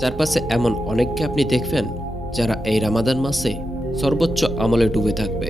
চারপাশে এমন অনেককে আপনি দেখবেন যারা এই রামাদান মাসে সর্বোচ্চ আমলে ডুবে থাকবে।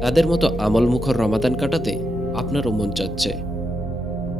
তাদের মতো আমলমুখর রমাদান কাটাতে আপনারও মন চাচ্ছে।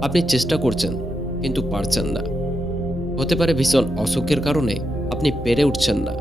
আপনি চেষ্টা করছেন, কিন্তু পারছেন না। হতে পারে ভীষণ অসুখের কারণে আপনি পেরে উঠছেন না।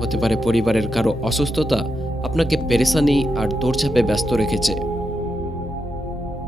হতে পারে পরিবারের কারও অসুস্থতা আপনাকে পেরেশানি আর দৌড়ঝাঁপে ব্যস্ত রেখেছে।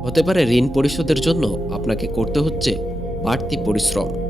হতে পারে ঋণ পরিশোধের জন্য আপনাকে করতে হচ্ছে বাড়তি পরিশ্রম।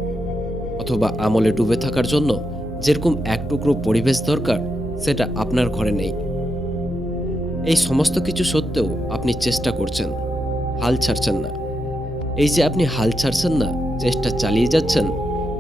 অথবা আমলে ডুবে থাকার জন্য যেরকম এক টুকরো পরিবেশ দরকার, সেটা আপনার ঘরে নেই। এই সমস্ত কিছু সত্ত্বেও আপনি চেষ্টা করছেন, হাল ছাড়ছেন না। এই যে আপনি হাল ছাড়ছেন না, চেষ্টা চালিয়ে যাচ্ছেন,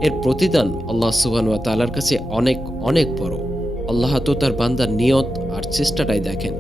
এর প্রতিদান আল্লাহ সুবানুয়া তালার কাছে অনেক অনেক বড়। আল্লাহ তো তার বান্দার নিয়ত আর চেষ্টাটাই দেখেন।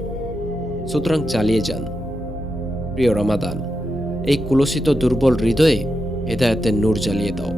সুতরাং চালিয়ে যান। প্রিয় রমাদান, এই কুলসিত দুর্বল হৃদয়ে হেদায়তের নূর জ্বালিয়ে দাও।